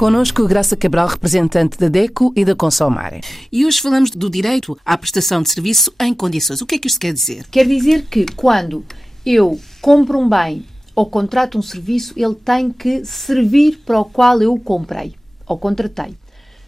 Conosco Graça Cabral, representante da DECO e da Consomare. E hoje falamos do direito à prestação de serviço em condições. O que é que isto quer dizer? Quer dizer que quando eu compro um bem ou contrato um serviço, ele tem que servir para o qual eu o comprei ou contratei.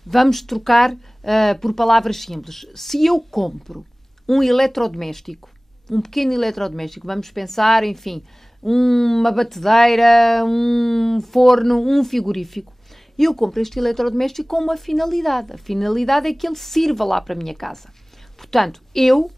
Vamos trocar uh, por palavras simples. Se eu compro um eletrodoméstico, um pequeno eletrodoméstico, vamos pensar, enfim, uma batedeira, um forno, um frigorífico eu compro este eletrodoméstico com uma finalidade. A finalidade é que ele sirva lá para a minha casa. Portanto, eu,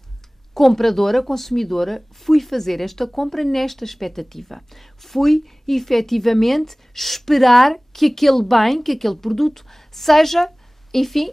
compradora, consumidora, fui fazer esta compra nesta expectativa. Fui, efetivamente, esperar que aquele bem, que aquele produto, seja, enfim,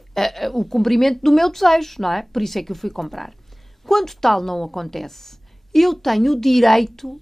o cumprimento do meu desejo, não é? Por isso é que eu fui comprar. Quando tal não acontece, eu tenho o direito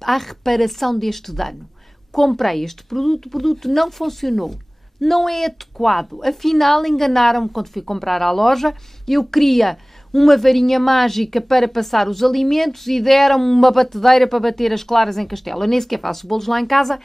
à reparação deste dano comprei este produto, o produto não funcionou, não é adequado. Afinal, enganaram-me quando fui comprar à loja. Eu queria uma varinha mágica para passar os alimentos e deram-me uma batedeira para bater as claras em castelo. Eu nem sequer faço bolos lá em casa.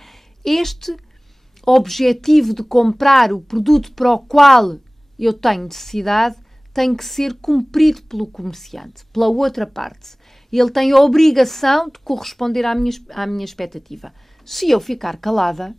Este objetivo de comprar o produto para o qual eu tenho necessidade tem que ser cumprido pelo comerciante. Pela outra parte, ele tem a obrigação de corresponder à minha, à minha expectativa. Se eu ficar calada,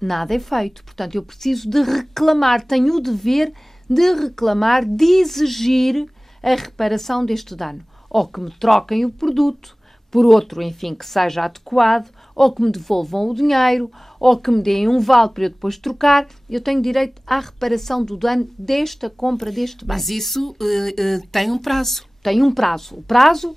nada é feito. Portanto, eu preciso de reclamar, tenho o dever de reclamar, de exigir a reparação deste dano. Ou que me troquem o produto por outro, enfim, que seja adequado, ou que me devolvam o dinheiro, ou que me deem um vale para eu depois trocar. Eu tenho direito à reparação do dano desta compra deste bem. Mas isso uh, uh, tem um prazo. Tem um prazo. O prazo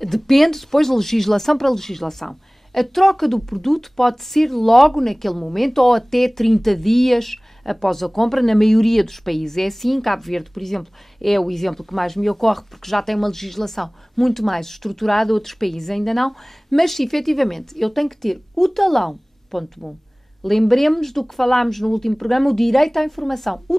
depende depois de legislação para legislação. A troca do produto pode ser logo naquele momento ou até 30 dias após a compra, na maioria dos países é assim. Cabo Verde, por exemplo, é o exemplo que mais me ocorre, porque já tem uma legislação muito mais estruturada, outros países ainda não. Mas se efetivamente eu tenho que ter o talão, ponto 1. Um. Lembremos do que falámos no último programa, o direito à informação. O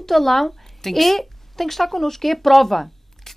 talão tem que, é, tem que estar connosco, é a prova.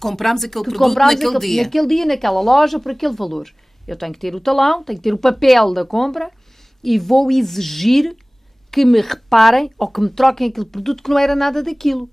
Que compramos aquele que produto compramos naquele aquele, dia. Naquele dia, naquela loja, por aquele valor. Eu tenho que ter o talão, tenho que ter o papel da compra e vou exigir que me reparem ou que me troquem aquele produto que não era nada daquilo.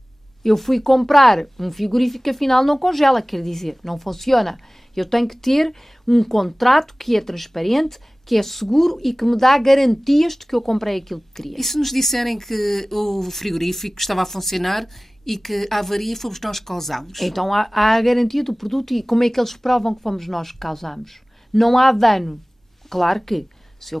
Eu fui comprar um frigorífico que afinal não congela, quer dizer, não funciona. Eu tenho que ter um contrato que é transparente, que é seguro e que me dá garantias de que eu comprei aquilo que queria. E se nos disserem que o frigorífico estava a funcionar e que a avaria fomos nós que causámos? Então há, há, a garantia do produto e como é que eles provam que fomos nós que causamos? Não há dano. Claro que, se eu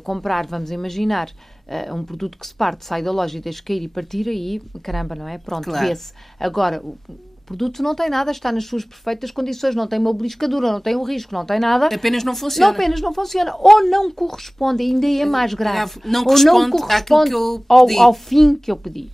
comprar, vamos imaginar, uh, um produto que se parte, sai da loja e deixa cair e partir, aí, caramba, não é? Pronto, claro. vê-se. Agora, o produto não tem nada, está nas suas perfeitas condições, não tem uma beliscadura, não tem um risco, não tem nada. Apenas não funciona. Não, apenas não funciona. Ou não corresponde, ainda é mais grave. Não corresponde, ou não corresponde ao, ao fim que eu pedi.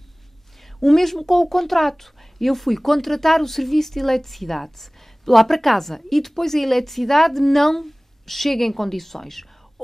O mesmo com o contrato. Eu fui contratar o serviço de eletricidade lá para casa e depois a eletricidade não chega em condições,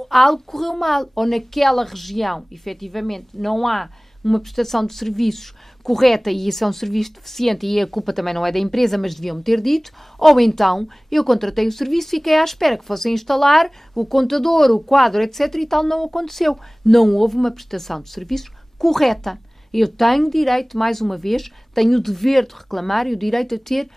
algo correu mal, ou naquela região, efetivamente, não há uma prestação de serviços correta e isso é um serviço deficiente e a culpa também não é da empresa, mas deviam-me ter dito, ou então eu contratei o serviço, fiquei à espera que fossem instalar o contador, o quadro, etc. e tal, não aconteceu. Não houve uma prestação de serviços correta. Eu tenho direito, mais uma vez, tenho o dever de reclamar e o direito a ter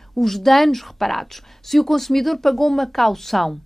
os danos reparados. Se o consumidor pagou uma caução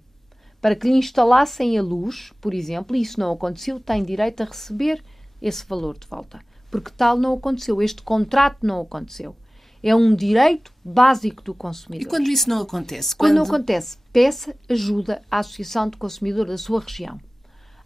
para que lhe instalassem a luz, por exemplo, e isso não aconteceu, tem direito a receber esse valor de volta. Porque tal não aconteceu, este contrato não aconteceu. É um direito básico do consumidor. E quando isso não acontece? Quando, quando não acontece, peça ajuda à Associação de Consumidor da sua região.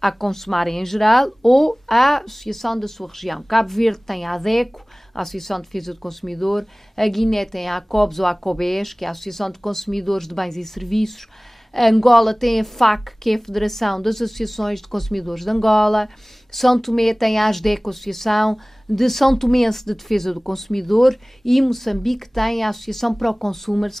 À Consumarem em geral ou à Associação da sua região. Cabo Verde tem a ADECO, a Associação de Defesa do Consumidor, a Guiné tem a ACOBS ou a ACOBES, que é a Associação de Consumidores de Bens e Serviços, a Angola tem a FAC, que é a Federação das Associações de Consumidores de Angola. São Tomé tem a ASDEC, Associação de São Tomense de Defesa do Consumidor. E Moçambique tem a Associação Pro Consumers,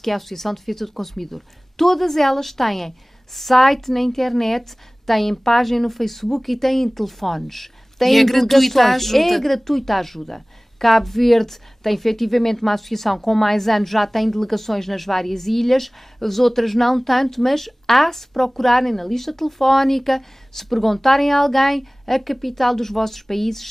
que é a Associação de Defesa do Consumidor. Todas elas têm site na internet, têm página no Facebook e têm telefones. Têm e é gratuita a ajuda. É gratuita a ajuda. Cabo Verde tem efetivamente uma associação com mais anos, já tem delegações nas várias ilhas, as outras não tanto, mas há se procurarem na lista telefónica, se perguntarem a alguém, a capital dos vossos países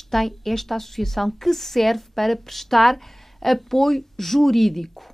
tem esta associação que serve para prestar apoio jurídico,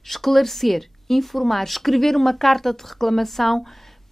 esclarecer, informar, escrever uma carta de reclamação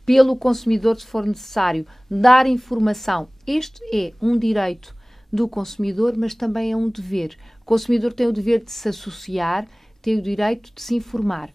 pelo consumidor se for necessário, dar informação. Este é um direito do consumidor, mas também é um dever. O consumidor tem o dever de se associar, tem o direito de se informar.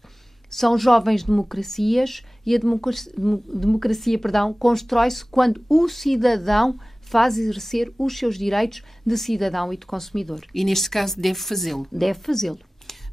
São jovens democracias e a democracia, democracia perdão, constrói-se quando o cidadão faz exercer os seus direitos de cidadão e de consumidor. E neste caso deve fazê-lo. Deve fazê-lo.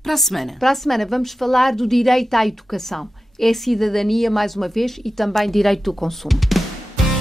Para a semana. Para a semana vamos falar do direito à educação. É cidadania, mais uma vez, e também direito do consumo.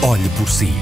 Olhe por si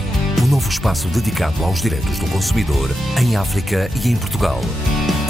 novo espaço dedicado aos direitos do consumidor em África e em Portugal.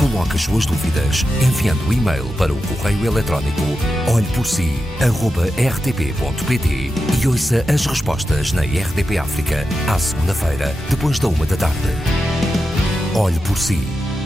Coloque as suas dúvidas enviando o e-mail para o correio eletrónico olheporsi.rtp.pt e ouça as respostas na RDP África à segunda-feira, depois da uma da tarde. Olhe por si.